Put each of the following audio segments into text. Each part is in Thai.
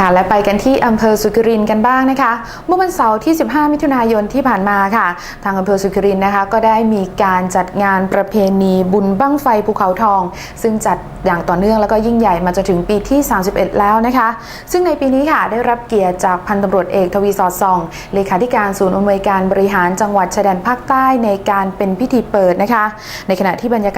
ค่ะและไปกันที่อำเภอสุขิรินกันบ้างนะคะ เมื่อวันเสาร์ที่ 15 มิถุนายนที่ผ่านมาค่ะ ทางอำเภอสุขิรินนะคะ ก็ได้มีการจัดงานประเพณีบุญบั้งไฟภูเขาทอง ซึ่งจัดอย่างต่อเนื่องแล้วก็ยิ่งใหญ่มาจนถึงปีที่ 31 แล้วนะคะ ซึ่งในปีนี้ค่ะได้รับเกียรติจากพันตำรวจเอกทวีสอดส่องเลขาธิการศูนย์อำนวยการบริหารจังหวัดชายแดนภาคใต้ในการเป็นพิธีเปิดนะคะ ในขณะที่บรรยา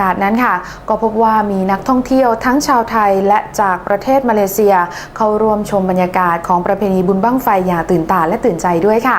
กาศนั้นค่ะ ก็พบว่ามีนักท่องเที่ยวทั้งชาวไทยและจากประเทศมาเลเซียเข้าร่วมชมบรรยากาศของประเพณีบุญบั้งไฟอย่างตื่นตาและตื่นใจด้วยค่ะ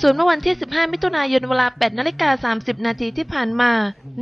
ส่วนเมื่อวันที่ 15 มิถุนายนเวลา 8 นาฬิกา 30 นาทีที่ผ่านมา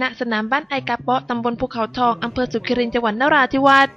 ณ สนามบ้านไอกาเปาะ ตำบลภูเขาทอง อำเภอสุขิรินจังหวัดนราธิวาส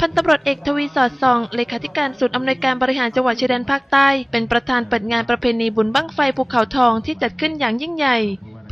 พันตำรวจเอกทวีสอดส่อง เลขาธิการศูนย์อำนวยการบริหารจังหวัดชายแดนภาคใต้ เป็นประธานเปิดงานประเพณีบุญบั้งไฟภูเขาทองที่จัดขึ้นอย่างยิ่งใหญ่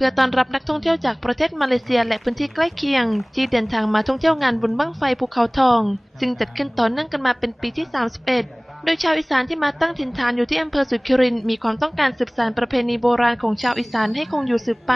พื่อต้อนรับนักท่องเที่ยวจากประเทศมาเลเซียและพื้นที่ใกล้เคียง ที่เดินทางมาท่องเที่ยวงานบุญบั้งไฟภูเขาทอง ซึ่งจัดขึ้นต่อเนื่องกันมาเป็นปีที่ 31 โดยชาวอีสานที่มาตั้งถิ่นฐานอยู่ที่อำเภอสุขิรินมีความต้องการสืบสานประเพณีโบราณของชาวอีสานให้คงอยู่สืบไป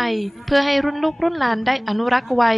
เพื่อให้รุ่นลูกรุ่นหลานได้อนุรักษ์ไว้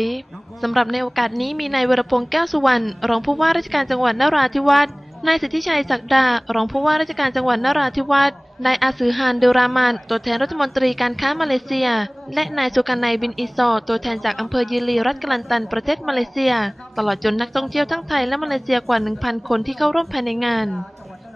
สำหรับในโอกาสนี้มีนายวรพงษ์แก้วสุวรรณรองผู้ว่าราชการจังหวัดนราธิวาส นายสิทธิชัยศักดา รองผู้ว่าราชการจังหวัดนราธิวาส นายอาซือฮานเดลรามาน ตัวแทนรัฐมนตรีการค้ามาเลเซีย และนายสุกันนายบินอิซอ ตัวแทนจากอำเภอยีรีรัฐกลันตันประเทศมาเลเซีย ตลอดจนนักท่องเที่ยวทั้งไทยและมาเลเซียกว่า 1,000 คนที่เข้าร่วมภายในงาน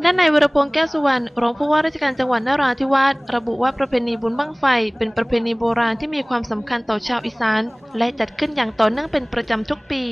ด้านนายวรพงษ์แก้วสุวรรณรองผู้ว่าราชการจังหวัดนราธิวาสระบุว่าประเพณีบุญบั้งไฟ เป็นประเพณีโบราณที่มีความสำคัญต่อชาวอีสาน และจัดขึ้นอย่างต่อเนื่องเป็นประจำทุกปี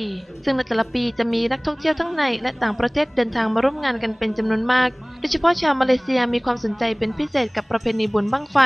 ซึ่งในแต่ละปีจะมีนักท่องเที่ยวทั้งใน และต่างประเทศเดินทางมาร่วมงานกันเป็นจำนวนมาก โดยเฉพาะชาวมาเลเซียมีความสนใจเป็นพิเศษกับประเพณีบุญบั้งไฟ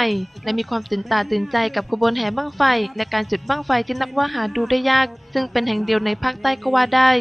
และมีความตื่นตาตื่นใจกับขบวนแห่บั้งไฟ และการจุดบั้งไฟที่นับว่าหาดูได้ยาก ซึ่งเป็นแห่งเดียวในภาคใต้ก็ว่าได้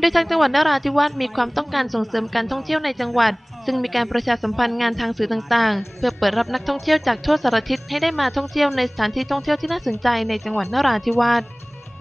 โดยทางจังหวัดนราธิวาสมีความต้องการส่งเสริมการท่องเที่ยวในจังหวัด ซึ่งมีการประชาสัมพันธ์งานทางสื่อต่างๆ เพื่อเปิดรับนักท่องเที่ยวจากทั่วสารทิศให้ได้มาท่องเที่ยวในสถานที่ท่องเที่ยวที่น่าสนใจในจังหวัดนราธิวาส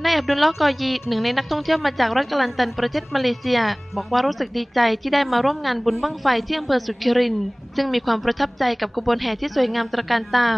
นายอับดุลลาะห์กอยีหนึ่งในนักท่องเที่ยวมาจากรัฐกะลันตันประเทศมาเลเซีย บอกว่ารู้สึกดีใจที่ได้มาร่วมงานบุญบั้งไฟที่อำเภอสุขิริน ซึ่งมีความประทับใจกับขบวนแห่ที่สวยงามตระการตา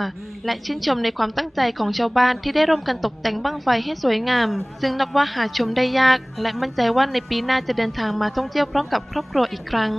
และชื่นชมในความตั้งใจของชาวบ้านที่ได้ร่วมกันตกแต่งบั้งไฟให้สวยงาม ซึ่งนับว่าหาชมได้ยาก และมั่นใจว่าในปีหน้าจะเดินทางมาท่องเที่ยวพร้อมกับครอบครัวอีกครั้ง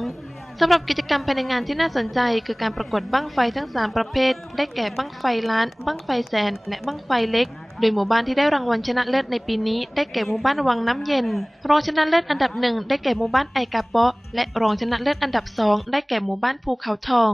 สำหรับกิจกรรมภายในงานที่น่าสนใจ คือการประกวดบั้งไฟทั้ง 3 ประเภท ได้แก่บั้งไฟล้าน บั้งไฟแสน และบั้งไฟเล็ก โดยหมู่บ้านที่ได้รางวัลชนะเลิศในปีนี้ ได้แก่หมู่บ้านวังน้ำเย็น รองชนะเลิศอันดับหนึ่งได้แก่หมู่บ้านไอกาเปาะ และรองชนะเลิศอันดับสองได้แก่หมู่บ้านภูเขาทอง